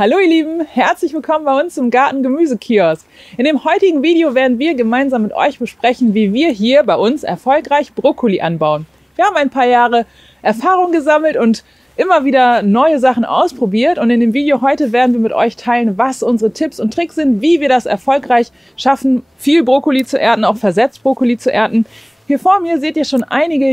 Hallo ihr Lieben, herzlich willkommen bei uns im Garten Gemüsekiosk. In dem heutigen Video werden wir gemeinsam mit euch besprechen, wie wir hier bei uns erfolgreich Brokkoli anbauen. Wir haben ein paar Jahre Erfahrung gesammelt und immer wieder neue Sachen ausprobiert und in dem Video heute werden wir mit euch teilen, was unsere Tipps und Tricks sind, wie wir das erfolgreich schaffen, viel Brokkoli zu ernten, auch versetzt Brokkoli zu ernten. Hier vor mir seht ihr schon einige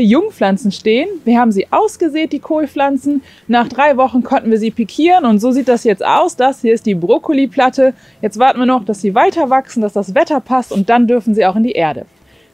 Jungpflanzen stehen. Wir haben sie ausgesät, die Kohlpflanzen. Nach drei Wochen konnten wir sie pikieren und so sieht das jetzt aus. Das hier ist die Brokkoliplatte. Jetzt warten wir noch, dass sie weiter wachsen, dass das Wetter passt und dann dürfen sie auch in die Erde.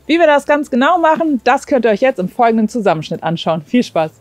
Wie wir das ganz genau machen, das könnt ihr euch jetzt im folgenden Zusammenschnitt anschauen. Viel Spaß!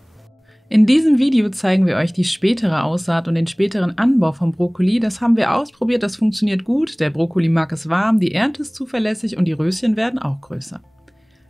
In diesem Video zeigen wir euch die spätere Aussaat und den späteren Anbau von Brokkoli. Das haben wir ausprobiert, das funktioniert gut. Der Brokkoli mag es warm, die Ernte ist zuverlässig und die Röschen werden auch größer.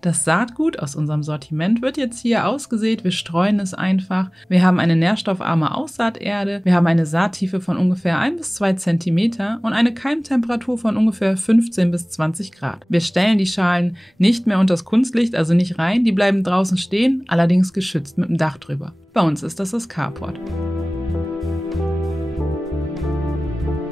Das Saatgut aus unserem Sortiment wird jetzt hier ausgesät. Wir streuen es einfach. Wir haben eine nährstoffarme Aussaaterde. Wir haben eine Saattiefe von ungefähr 1 bis 2 cm und eine Keimtemperatur von ungefähr 15 bis 20 Grad. Wir stellen die Schalen nicht mehr unter das Kunstlicht, also nicht rein. Die bleiben draußen stehen, allerdings geschützt mit dem Dach drüber. Bei uns ist das das Carport.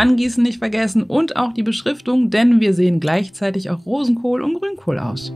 Angießen nicht vergessen und auch die Beschriftung, denn wir sehen gleichzeitig auch Rosenkohl und Grünkohl aus.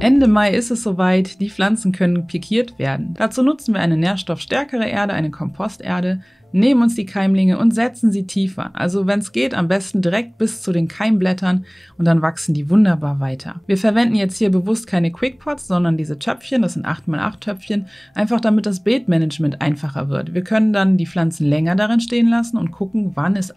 Ende Mai ist es soweit, die Pflanzen können pikiert werden. Dazu nutzen wir eine nährstoffstärkere Erde, eine Komposterde, nehmen uns die Keimlinge und setzen sie tiefer. Also wenn es geht, am besten direkt bis zu den Keimblättern und dann wachsen die wunderbar weiter. Wir verwenden jetzt hier bewusst keine Quickpots, sondern diese Töpfchen, das sind 8x8 Töpfchen, einfach damit das Beetmanagement einfacher wird. Wir können dann die Pflanzen länger darin stehen lassen und gucken, wann ist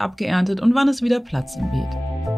abgeerntet und wann ist wieder Platz im Beet.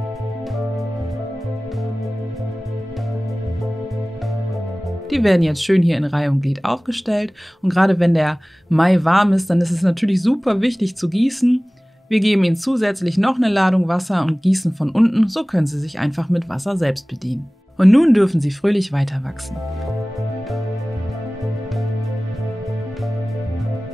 Die werden jetzt schön hier in Reihe und Glied aufgestellt. Und gerade wenn der Mai warm ist, dann ist es natürlich super wichtig zu gießen. Wir geben ihnen zusätzlich noch eine Ladung Wasser und gießen von unten, so können sie sich einfach mit Wasser selbst bedienen. Und nun dürfen sie fröhlich weiter wachsen.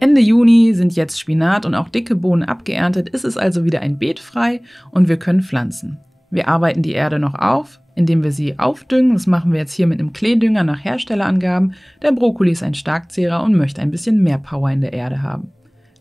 Ende Juni sind jetzt Spinat und auch dicke Bohnen abgeerntet, ist es also wieder ein Beet frei und wir können pflanzen. Wir arbeiten die Erde noch auf, indem wir sie aufdüngen. Das machen wir jetzt hier mit einem Kleedünger nach Herstellerangaben. Der Brokkoli ist ein Starkzehrer und möchte ein bisschen mehr Power in der Erde haben.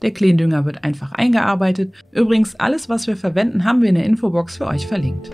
Der Kleendünger wird einfach eingearbeitet. Übrigens, alles, was wir verwenden, haben wir in der Infobox für euch verlinkt.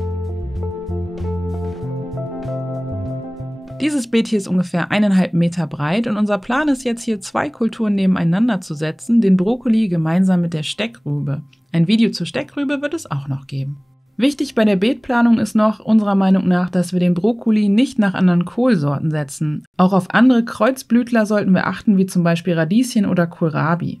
Dieses Beet hier ist ungefähr eineinhalb Meter breit und unser Plan ist jetzt hier zwei Kulturen nebeneinander zu setzen, den Brokkoli gemeinsam mit der Steckrübe. Ein Video zur Steckrübe wird es auch noch geben. Wichtig bei der Beetplanung ist noch unserer Meinung nach, dass wir den Brokkoli nicht nach anderen Kohlsorten setzen. Auch auf andere Kreuzblütler sollten wir achten, wie zum Beispiel Radieschen oder Kohlrabi.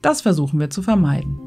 Das versuchen wir zu vermeiden.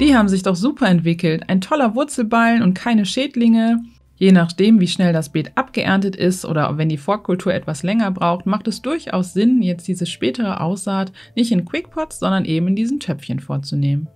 Die haben sich doch super entwickelt. Ein toller Wurzelballen und keine Schädlinge. Je nachdem, wie schnell das Beet abgeerntet ist oder wenn die Vorkultur etwas länger braucht, macht es durchaus Sinn, jetzt diese spätere Aussaat nicht in Quickpots, sondern eben in diesen Töpfchen vorzunehmen.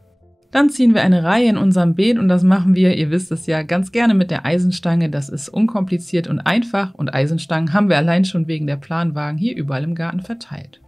Dann ziehen wir eine Reihe in unserem Beet und das machen wir, ihr wisst es ja, ganz gerne mit der Eisenstange. Das ist unkompliziert und einfach und Eisenstangen haben wir allein schon wegen der Planwagen hier überall im Garten verteilt.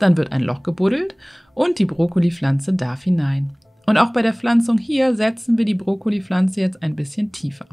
Dann wird ein Loch gebuddelt und die Brokkolipflanze darf hinein. Und auch bei der Pflanzung hier setzen wir die Brokkolipflanze jetzt ein bisschen tiefer.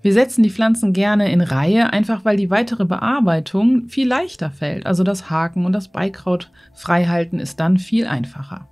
Wir setzen die Pflanzen gerne in Reihe, einfach weil die weitere Bearbeitung viel leichter fällt. Also das Haken und das Beikraut freihalten ist dann viel einfacher.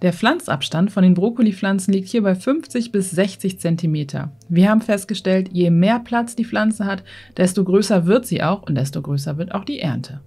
Der Pflanzabstand von den Brokkolipflanzen liegt hier bei 50 bis 60 cm. Wir haben festgestellt, je mehr Platz die Pflanze hat, desto größer wird sie auch und desto größer wird auch die Ernte.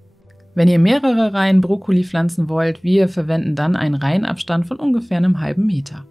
Wenn ihr mehrere Reihen Brokkoli pflanzen wollt, wir verwenden dann einen Reihenabstand von ungefähr einem halben Meter.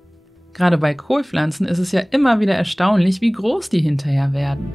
Gerade bei Kohlpflanzen ist es ja immer wieder erstaunlich, wie groß die hinterher werden.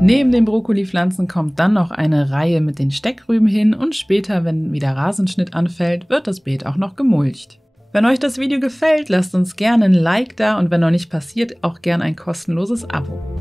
Neben den Brokkolipflanzen kommt dann noch eine Reihe mit den Steckrüben hin und später, wenn wieder Rasenschnitt anfällt, wird das Beet auch noch gemulcht. Wenn euch das Video gefällt, lasst uns gerne ein Like da und wenn noch nicht passiert, auch gerne ein kostenloses Abo.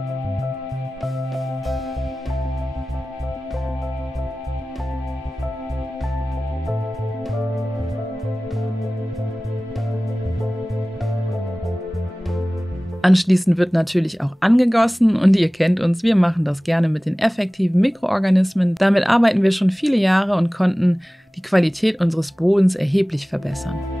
Anschließend wird natürlich auch angegossen und ihr kennt uns, wir machen das gerne mit den effektiven Mikroorganismen. Damit arbeiten wir schon viele Jahre und konnten die Qualität unseres Bodens erheblich verbessern.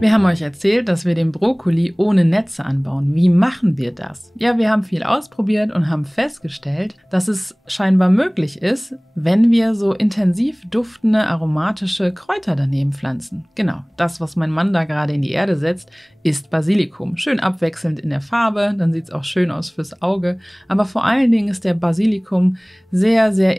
Wir haben euch erzählt, dass wir den Brokkoli ohne Netze anbauen. Wie machen wir das? Ja, wir haben viel ausprobiert und haben festgestellt, dass es scheinbar möglich ist, wenn wir so intensiv duftende aromatische Kräuter daneben pflanzen. Genau, das, was mein Mann da gerade in die Erde setzt, ist Basilikum. Schön abwechselnd in der Farbe, dann sieht es auch schön aus fürs Auge. Aber vor allen Dingen ist der Basilikum sehr, sehr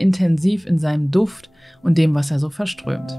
intensiv in seinem Duft und dem, was er so verströmt.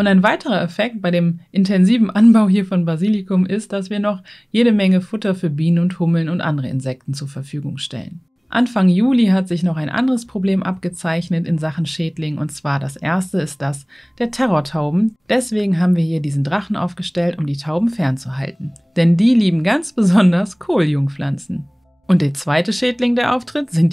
Und ein weiterer Effekt bei dem intensiven Anbau hier von Basilikum ist, dass wir noch jede Menge Futter für Bienen und Hummeln und andere Insekten zur Verfügung stellen. Anfang Juli hat sich noch ein anderes Problem abgezeichnet in Sachen Schädling und zwar das erste ist das der Terrortauben. Deswegen haben wir hier diesen Drachen aufgestellt, um die Tauben fernzuhalten. Denn die lieben ganz besonders Kohljungpflanzen. Und der zweite Schädling, der auftritt, sind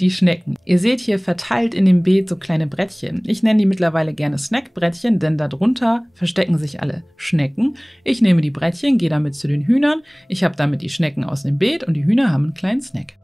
die Schnecken. Ihr seht hier verteilt in dem Beet so kleine Brettchen. Ich nenne die mittlerweile gerne Snackbrettchen, denn darunter verstecken sich alle Schnecken. Ich nehme die Brettchen, gehe damit zu den Hühnern. Ich habe damit die Schnecken aus dem Beet und die Hühner haben einen kleinen Snack.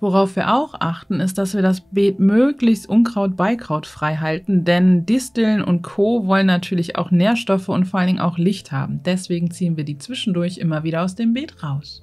Worauf wir auch achten, ist, dass wir das Beet möglichst Unkraut-Beikraut frei halten, denn Disteln und Co. wollen natürlich auch Nährstoffe und vor allen Dingen auch Licht haben. Deswegen ziehen wir die zwischendurch immer wieder aus dem Beet raus.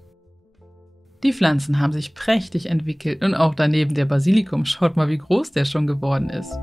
Die Pflanzen haben sich prächtig entwickelt und auch daneben der Basilikum. Schaut mal, wie groß der schon geworden ist.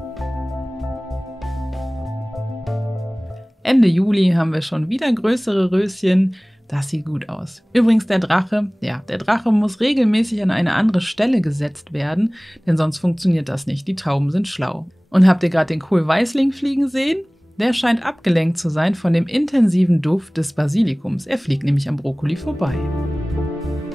Ende Juli haben wir schon wieder größere Röschen. Das sieht gut aus. Übrigens der Drache, ja, der Drache muss regelmäßig an eine andere Stelle gesetzt werden, denn sonst funktioniert das nicht. Die Tauben sind schlau. Und habt ihr gerade den Kohlweißling fliegen sehen? Der scheint abgelenkt zu sein von dem intensiven Duft des Basilikums. Er fliegt nämlich am Brokkoli vorbei.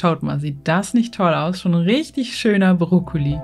Schaut mal, sieht das nicht toll aus? Schon richtig schöner Brokkoli.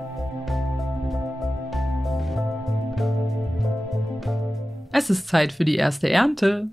Es ist Zeit für die erste Ernte.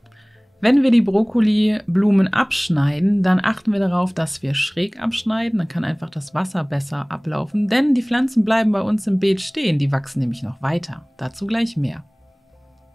Wenn wir die Brokkoli-Blumen abschneiden, dann achten wir darauf, dass wir schräg abschneiden. Dann kann einfach das Wasser besser ablaufen, denn die Pflanzen bleiben bei uns im Beet stehen. Die wachsen nämlich noch weiter. Dazu gleich mehr.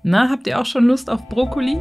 Na, habt ihr auch schon Lust auf Brokkoli?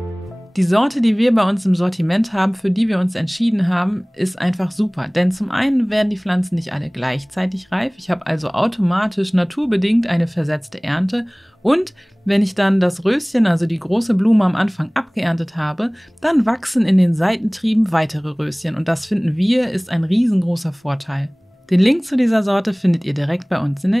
Die Sorte, die wir bei uns im Sortiment haben, für die wir uns entschieden haben, ist einfach super. Denn zum einen werden die Pflanzen nicht alle gleichzeitig reif. Ich habe also automatisch naturbedingt eine versetzte Ernte. Und wenn ich dann das Röschen, also die große Blume am Anfang abgeerntet habe, dann wachsen in den Seitentrieben weitere Röschen. Und das finden wir ist ein riesengroßer Vorteil. Den Link zu dieser Sorte findet ihr direkt bei uns in der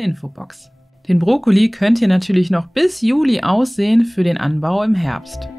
Infobox. Den Brokkoli könnt ihr natürlich noch bis Juli aussehen für den Anbau im Herbst.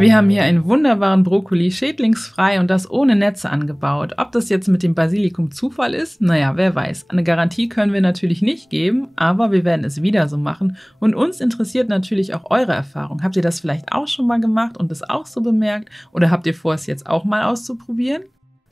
Wir haben hier einen wunderbaren Brokkoli, schädlingsfrei und das ohne Netze angebaut. Ob das jetzt mit dem Basilikum Zufall ist? Naja, wer weiß. Eine Garantie können wir natürlich nicht geben, aber wir werden es wieder so machen. Und uns interessiert natürlich auch eure Erfahrung. Habt ihr das vielleicht auch schon mal gemacht und es auch so bemerkt? Oder habt ihr vor, es jetzt auch mal auszuprobieren?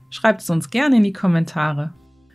Schreibt es uns gerne in die Kommentare.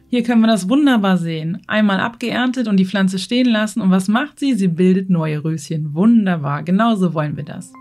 Hier können wir das wunderbar sehen. Einmal abgeerntet und die Pflanze stehen lassen. Und was macht sie? Sie bildet neue Röschen. Wunderbar. Genauso wollen wir das.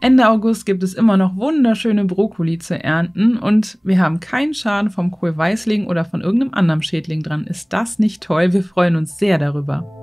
Ende August gibt es immer noch wunderschöne Brokkoli zu ernten und wir haben keinen Schaden vom Kohlweißling oder von irgendeinem anderen Schädling dran. Ist das nicht toll? Wir freuen uns sehr darüber.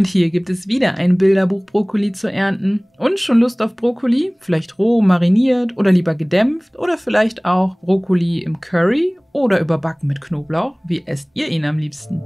Und hier gibt es wieder ein Bilderbuch Brokkoli zu ernten. Und schon Lust auf Brokkoli? Vielleicht roh, mariniert oder lieber gedämpft oder vielleicht auch Brokkoli im Curry oder überbacken mit Knoblauch. Wie esst ihr ihn am liebsten?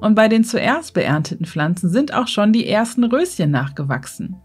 Und bei den zuerst beernteten Pflanzen sind auch schon die ersten Röschen nachgewachsen.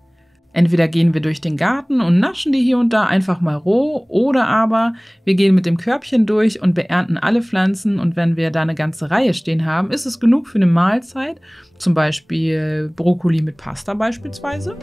Entweder gehen wir durch den Garten und naschen die hier und da einfach mal roh, oder aber wir gehen mit dem Körbchen durch und beernten alle Pflanzen und wenn wir da eine ganze Reihe stehen haben, ist es genug für eine Mahlzeit, zum Beispiel Brokkoli mit Pasta beispielsweise.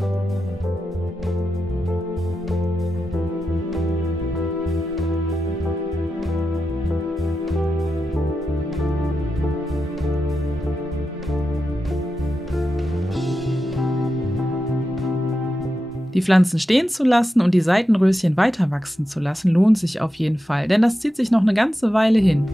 Die Pflanzen stehen zu lassen und die Seitenröschen weiter wachsen zu lassen, lohnt sich auf jeden Fall, denn das zieht sich noch eine ganze Weile hin.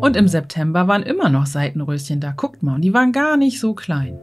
Und im September waren immer noch Seitenröschen da. Guckt mal, und die waren gar nicht so klein.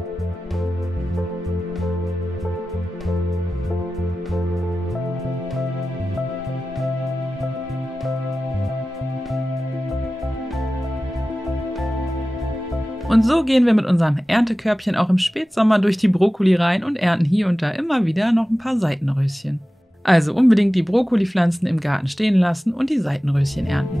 Und so gehen wir mit unserem Erntekörbchen auch im Spätsommer durch die Brokkoli rein und ernten hier und da immer wieder noch ein paar Seitenröschen. Also unbedingt die Brokkolipflanzen im Garten stehen lassen und die Seitenröschen ernten.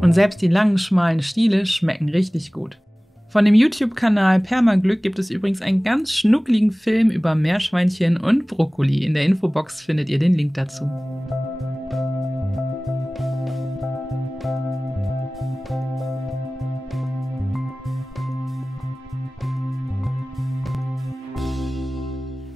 Und selbst die langen, schmalen Stiele schmecken richtig gut. Von dem YouTube-Kanal Permaglück gibt es übrigens einen ganz schnuckligen Film über Meerschweinchen und Brokkoli. In der Infobox findet ihr den Link dazu.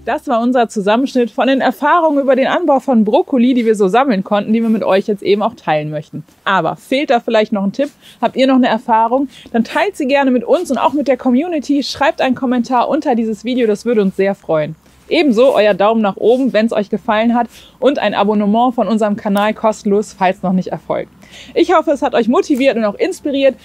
Das war unser Zusammenschnitt von den Erfahrungen über den Anbau von Brokkoli, die wir so sammeln konnten, die wir mit euch jetzt eben auch teilen möchten. Aber fehlt da vielleicht noch ein Tipp? Habt ihr noch eine Erfahrung? Dann teilt sie gerne mit uns und auch mit der Community. Schreibt einen Kommentar unter dieses Video, das würde uns sehr freuen. Ebenso euer Daumen nach oben, wenn es euch gefallen hat und ein Abonnement von unserem Kanal kostenlos, falls noch nicht erfolgt. Ich hoffe, es hat euch motiviert und auch inspiriert,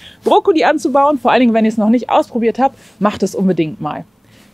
Brokkoli anzubauen. Vor allen Dingen, wenn ihr es noch nicht ausprobiert habt, macht es unbedingt mal.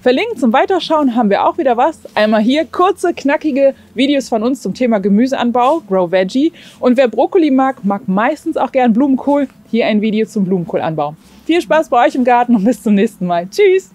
Verlinkt zum Weiterschauen haben wir auch wieder was. Einmal hier kurze, knackige Videos von uns zum Thema Gemüseanbau, Grow Veggie. Und wer Brokkoli mag, mag meistens auch gern Blumenkohl. Hier ein Video zum Blumenkohlanbau. Viel Spaß bei euch im Garten und bis zum nächsten Mal. Tschüss!